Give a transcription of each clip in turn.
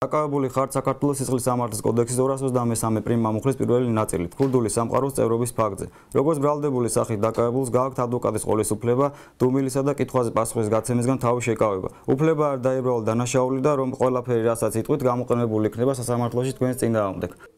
დაკავებული ხართ საქართველოს სისხლის სამართლის კოდექსის 223 პრიმა მუხლის პირველი ნაწილით ქურდული სამყაროს წევრობის ფაქტზე. როგორც ბრალდებული სახით დაკავებულს გააქვთ ადვოკატის ყოლის უფლება, დუმილისა და კითხვაზე პასუხის გაცემისგან თავი შეკავება. უფლება არ დაიბრალა დანაშაული და რომ ყველაფერი რასაც იტყვით გამოყენებული იქნება სასამართლოში თქვენს წინააღმდეგ.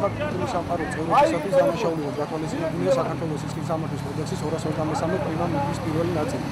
ფაქტური სამყარო წევრებისათვის დანაშაულება გათვალისწინებულია საქართველოს სისხლის სამართლის კოდექსის 223 პრიმა მუხლის პირველი ნაწილი.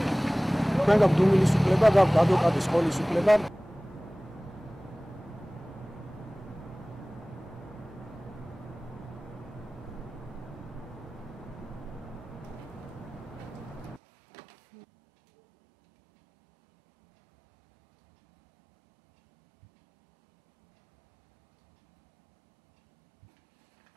თქვენ გაქვთ დუმილის უფლება, გაქვთ ადვოკატის ყოლის უფლება,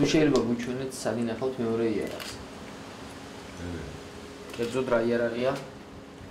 თუ შეიძლება გუჩვენეთ საგინახავთ მეორე იარაღს. კერძოდ რა იარაღია?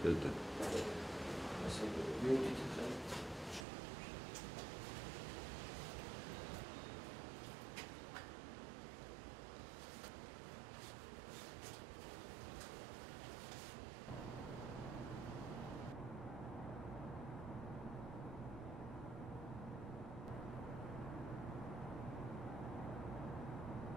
კერძოდ. ასე ვიუჩით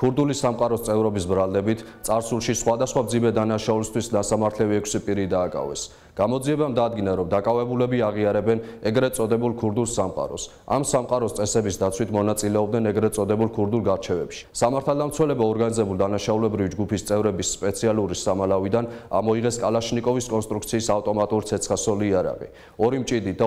ქურდული სამყაროს წევრობის ბრალდებით წარსულში სხვადასხვა ძიმე დანაშაულისთვის დასამართლები 6 პირი დააკავეს. გამოძიებამ დაადგინა, რომ დაკავებულები აღიარებენ ეგრეთ წოდებულ ქურდულ სამყაროს. ამ სამყაროს წესების დაცვით მონაწილეობდნენ ეგრეთ წოდებულ ქურდულ გარჩევებში. სამართალდამცველება ორგანიზებულ დანაშაულებრივი ჯგუფის წევრების სპეციალური სამალავიდან ამოიღეს კალაშნიკოვის კონსტრუქციის ავტომატური ცეცხლსოლი იარაღი, ორი მჭიდით და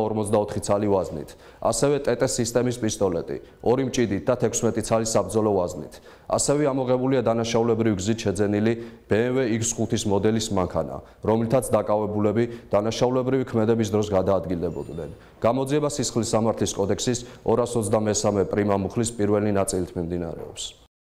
44 ცალი ვაზნით, ასევე TT სისტემის პისტოლეტი, ორი მჭიდით და 16 ცალი საბრძოლო ვაზნით. ასევე ამოღებულია დანაშაულებრივი გზით შეძენილი BMW X5-ის მოდელის მანქანა, რომლითაც დაკავებულები დანაშაულებრივი ქმედების დროს გადაადგილდებოდნენ. გამოძიება სისხლის სამართლის კოდექსის 223 პრიმა მუხლის პირველი ნაწილით მიმდინარეობს.